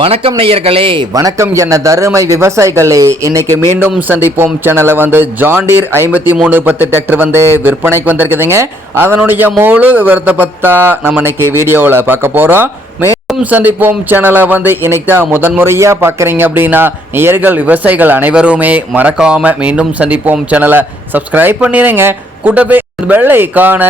வணக்கம் நேயர்களே வணக்கம் என்ன தருமை விவசாயிகளே. இன்னைக்கு மீண்டும் சந்திப்போம். சேனலை வந்து ஜாண்டீர் ஐம்பத்தி மூணு பத்து டிராக்டர் வந்து விற்பனைக்கு வந்திருக்குதுங்க. அதனுடைய முழு விவரத்தை பற்றா நம்ம இன்னைக்கு வீடியோவில் பார்க்க போகிறோம் மீண்டும் சந்திப்போம். சேனலை வந்து இன்னைக்கு தான் முதன்முறையாக பார்க்குறீங்க அப்படின்னா நேயர்கள் விவசாயிகள் அனைவருமே மறக்காமல் மீண்டும் சந்திப்போம். சேனலை சப்ஸ்கிரைப் பண்ணிடுங்க கூட்டவே வெள்ளைக்கான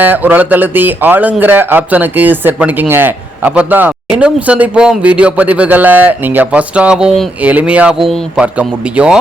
ஒரு அழுத்தழுத்தி ஆளுங்கிற ஆப்ஷனுக்கு செட் பண்ணிக்கோங்க. அப்போ தான் இன்னும் சந்திப்போம் வீடியோ பதிவுகளை. நீங்கள் ஃபஸ்ட்டாகவும் எளிமையாகவும் பார்க்க முடியும்.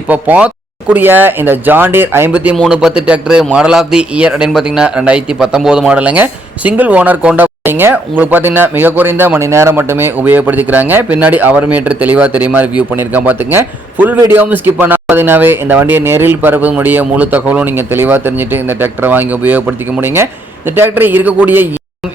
இப்போ பார்க்கக்கூடிய இந்த ஜாண்டீர் ஐம்பத்தி மூணு பத்து tractor model of the year அப்படின்னு பார்த்தீங்கன்னா ரெண்டாயிரத்தி பத்தொம்போது மாடலுங்க சிங்கிள் ஓனர் கொண்ட வண்டிங்க. உங்களுக்கு பார்த்தீங்கன்னா மிக குறைந்த மணி நேரம் மட்டுமே உபயோகப்படுத்திக்கிறாங்க. பின்னாடி அவர் மீட்டர் தெளிவாக தெரியுமா ரிவ்யூ பண்ணியிருக்கேன் பார்த்துங்க ஃபுல் வீடியோவும் ஸ்கிப் பண்ணால் பார்த்தீங்கன்னாவே இந்த வண்டியை நேரில் பரப்புவதனுடைய முழு தகவலும் நீங்கள் தெளிவாக தெரிஞ்சுட்டு இந்த டிராக்டரை வாங்கி உபயோகப்படுத்திக்க முடியுங்க. இந்த டிராக்டர் இருக்கக்கூடிய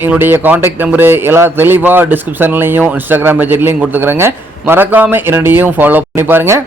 எங்களுடைய காண்டாக்ட் நம்பரு எல்லா தெளிவாக டிஸ்கிரிப்ஷன்லையும் இன்ஸ்டாகிராம் பேஜ்லையும் கொடுத்துக்கிறேங்க. மறக்காமல் என்னுடையும் ஃபாலோ பண்ணி பாருங்கள்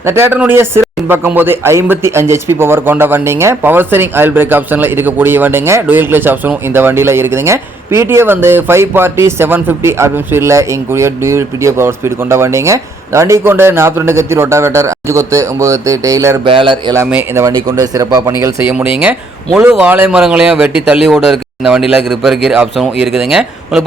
இந்த டேட்டனுடைய சிறப்பு பார்க்கும்போது ஐம்பத்தி அஞ்சு ஹெச்பி பவர் கொண்ட வண்டிங்க. பவர் ஸ்டரிங் ஆயில் பிரேக் ஆப்ஷனில் இருக்கக்கூடிய வண்டிங்க. டூயல் கிளச் ஆப்ஷனும் இந்த வண்டியில் இருக்குதுங்க. பிடிஏ வந்து five forty seven fifty RPM ஸ்பீடில் இங்கூடிய டியூல் பிடிஏ பவர் ஸ்பீடு கொண்ட வண்டிங்க. இந்த வண்டி கொண்டு நாற்பத்தி ரெண்டு கத்தி ரொட்டாவேட்டர் அஞ்சு கொத்து ஒம்பது கொத்து டெய்லர் பேலர் எல்லாமே இந்த வண்டி கொண்டு சிறப்பாக பணிகள் செய்ய முடியுங்க. முழு வாழை மரங்களையும் வெட்டி தள்ளி ஓட இந்த வண்டியில் ரிப்பேர் கியர் ஆப்ஷனும் இருக்குதுங்க. உங்களுக்கு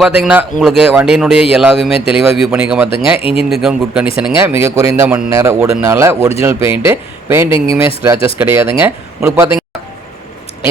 பார்த்தீங்கன்னா உங்களுக்கு வண்டியினுடைய எல்லாவையுமே தெளிவாக வியூ பண்ணிக்க பார்த்துங்க இன்ஜின் இருக்கும் குட் கண்டிஷனுங்க மிக குறைந்த மணி நேரம் ஓடுனால ஒரிஜினல் பெயிண்ட்டு பெயிண்ட் எங்கேயுமே ஸ்க்ராச்சஸ் கிடையாதுங்க. உங்களுக்கு பார்த்தீங்கன்னா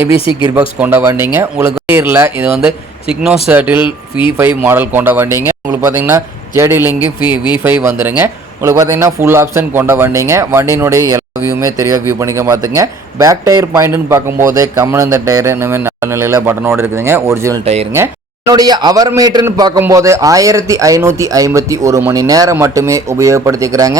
ஏபிசி கியர்பாக்ஸ் கொண்ட வண்டிங்க. உங்களுக்கு இயரில் இது வந்து சிக்னோ சர்டில் வி ஃபைவ் மாடல் கொண்ட வண்டிங்க. உங்களுக்கு பார்த்தீங்கன்னா JD link V V five வந்துடுங்க உங்களுக்கு பார்த்தீங்கன்னா ஃபுல் ஆப்ஷன் கொண்ட வண்டிங்க. வண்டியினுடைய வியூமே தெளிவாக வியூ பண்ணிக்க பார்த்துங்க பேக் டயர் பாயிண்ட்னு பார்க்கும்போது கம்மன் இந்த டயர் இனிமேல் நல்ல நிலையில் பட்டனோடு இருக்குதுங்க. ஒரிஜினல் டயருங்க என்னுடைய அவர் மீட்டர்னு பார்க்கும்போது ஆயிரத்தி ஐநூற்றி ஐம்பத்தி ஒரு மணி நேரம் மட்டுமே உபயோகப்படுத்திக்கிறாங்க.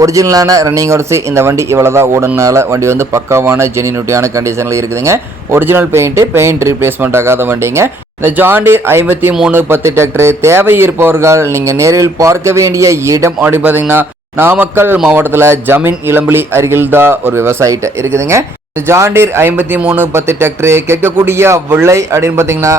ஒரிஜினலான ரன்னிங் ஹவர்ஸு இந்த வண்டி இவ்வளோதான் ஓடுனால வண்டி வந்து பக்காவான ஜெனினிட்டியான கண்டிஷனில் இருக்குதுங்க. ஒரிஜினல் பெயிண்ட்டு பெயிண்ட் ரீப்ளேஸ்மெண்ட் ஆகாத வண்டிங்க. இந்த ஜாண்டீர் ஐம்பத்தி மூணு பத்து டிராக்டர் தேவை இருப்பவர்கள் நீங்கள் நேரில் பார்க்க வேண்டிய இடம் அப்படி பார்த்தீங்கன்னா நாமக்கல் மாவட்டத்தில் ஜமீன் இளம்பிலி அருகில் தான் ஒரு விவசாயிட்ட இருக்குதுங்க. இந்த ஜாண்டீர் ஐம்பத்தி மூணு பத்து டிராக்டர் கேட்கக்கூடிய விலை அப்படின்னு பார்த்தீங்கன்னா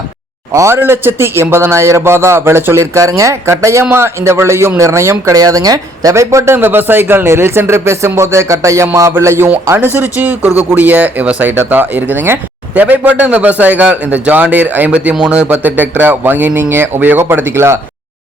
ஆறு லட்சத்தி எண்பதனாயிரம் ரூபாய் தான் விலை சொல்லியிருக்காருங்க. கட்டாயமாக இந்த விலையும் நிர்ணயம் கிடையாதுங்க. தேவைப்பட்ட விவசாயிகள் நேரில் சென்று பேசும்போது கட்டாயமாக விலையும் அனுசரித்து கொடுக்கக்கூடிய விவசாயிட்ட தான் இருக்குதுங்க. தேவைப்பட்ட விவசாயிகள் இந்த ஜாண்டீர் ஐம்பத்தி மூணு பத்து டிராக்டரை வாங்கி நீங்கள் உபயோகப்படுத்திக்கலாம்.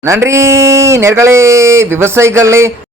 நன்றி நேர்களே விவசாயிகளே.